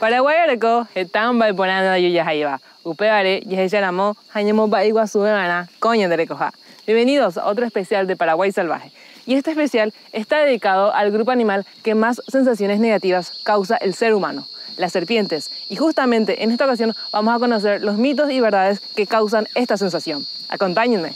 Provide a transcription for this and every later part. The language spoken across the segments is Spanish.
Paraguay arco están balponando yuya jaiba. Upeare y amo hañamo ba iguazú gana coño de recoja. Bienvenidos a otro especial de Paraguay Salvaje. Y este especial está dedicado al grupo animal que más sensaciones negativas causa el ser humano, las serpientes. Y justamente en esta ocasión vamos a conocer los mitos y verdades que causan esta sensación. Acompáñenme.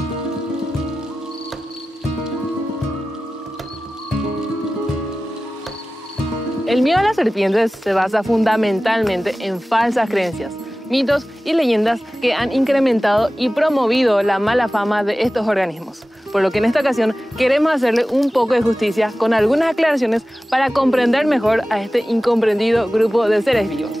El miedo a las serpientes se basa fundamentalmente en falsas creencias, mitos y leyendas que han incrementado y promovido la mala fama de estos organismos. Por lo que en esta ocasión queremos hacerle un poco de justicia con algunas aclaraciones para comprender mejor a este incomprendido grupo de seres vivos.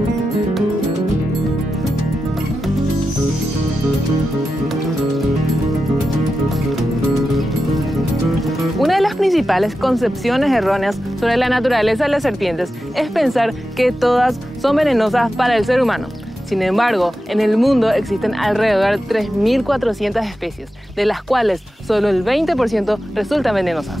Una de las principales concepciones erróneas sobre la naturaleza de las serpientes es pensar que todas son venenosas para el ser humano. Sin embargo, en el mundo existen alrededor de 3.400 especies, de las cuales solo el 20% resultan venenosas.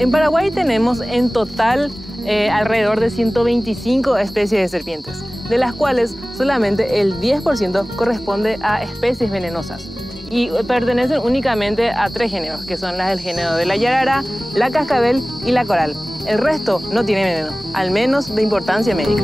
En Paraguay tenemos en total eh, alrededor de 125 especies de serpientes, de las cuales solamente el 10% corresponde a especies venenosas y pertenecen únicamente a tres géneros, que son las del género de la yarara, la cascabel y la coral. El resto no tiene veneno, al menos de importancia médica.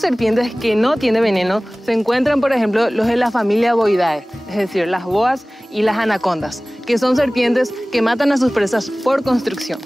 Serpientes que no tienen veneno se encuentran, por ejemplo, los de la familia Boidae, es decir, las boas y las anacondas, que son serpientes que matan a sus presas por construcción.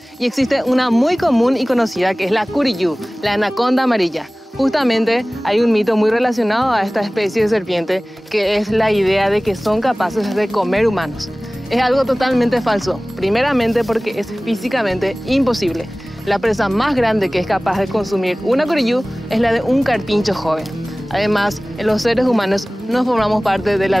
Y existe una muy común y conocida que es la curiyú, la anaconda amarilla. Justamente hay un mito muy relacionado a esta especie de serpiente que es la idea de que son capaces de comer humanos. Es algo totalmente falso, primeramente porque es físicamente imposible. La presa más grande que es capaz de consumir una corillú es la de un carpincho joven. Además, los seres humanos no formamos parte de la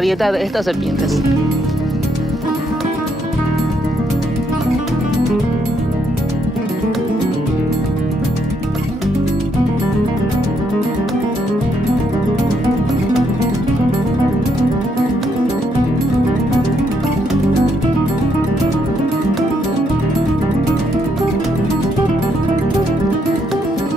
dieta de estas serpientes.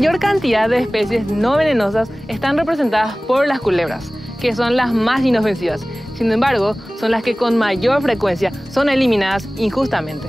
Mayor cantidad de especies no venenosas están representadas por las culebras, que son las más inofensivas. Sin embargo, son las que con mayor frecuencia son eliminadas injustamente.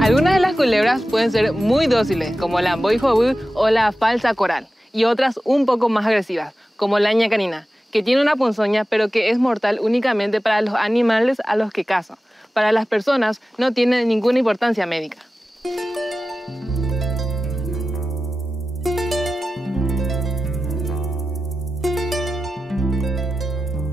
Algunas de las culebras pueden ser muy dóciles, como la amboijobu o la falsa coral, y otras un poco más agresivas, como la ñacanina, que tiene una ponzoña pero que es mortal únicamente para los animales a los que caza. Para las personas no tiene ninguna importancia médica.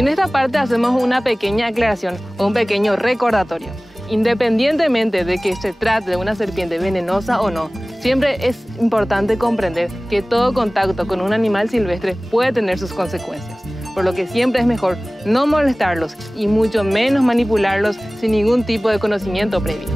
En esta parte hacemos una pequeña aclaración o un pequeño recordatorio. Independientemente de que se trate de una serpiente venenosa o no, siempre es importante comprender que todo contacto con un animal silvestre puede tener sus consecuencias, por lo que siempre es mejor no molestarlos y mucho menos manipularlos sin ningún tipo de conocimiento previo.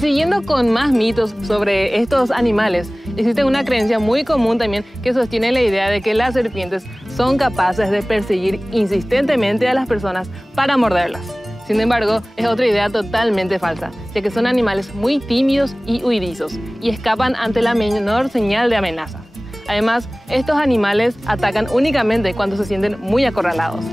Siguiendo con más mitos sobre estos animales, existe una creencia muy común también que sostiene la idea de que las serpientes son capaces de perseguir insistentemente a las personas para morderlas. Sin embargo, es otra idea totalmente falsa, ya que son animales muy tímidos y huidizos y escapan ante la menor señal de amenaza. Además, estos animales atacan únicamente cuando se sienten muy acorralados.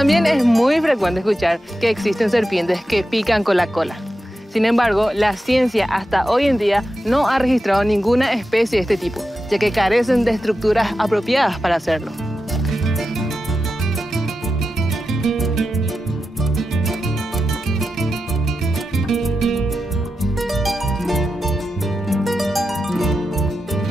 También es muy frecuente escuchar que existen serpientes que pican con la cola. Sin embargo, la ciencia hasta hoy en día no ha registrado ninguna especie de este tipo, ya que carecen de estructuras apropiadas para hacerlo.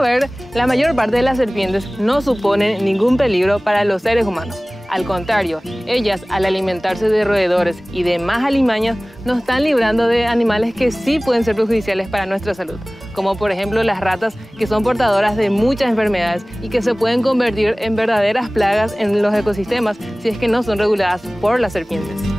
Ver, la mayor parte de las serpientes no suponen ningún peligro para los seres humanos. Al contrario, ellas al alimentarse de roedores y demás alimañas nos están librando de animales que sí pueden ser perjudiciales para nuestra salud, como por ejemplo las ratas que son portadoras de muchas enfermedades y que se pueden convertir en verdaderas plagas en los ecosistemas si es que no son reguladas por las serpientes.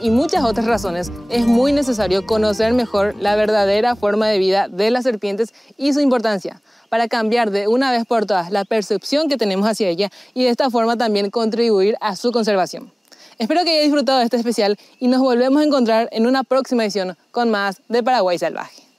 Y muchas otras razones, es muy necesario conocer mejor la verdadera forma de vida de las serpientes y su importancia, para cambiar de una vez por todas la percepción que tenemos hacia ella y de esta forma también contribuir a su conservación. Espero que haya disfrutado de este especial y nos volvemos a encontrar en una próxima edición con más de Paraguay Salvaje.